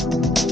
you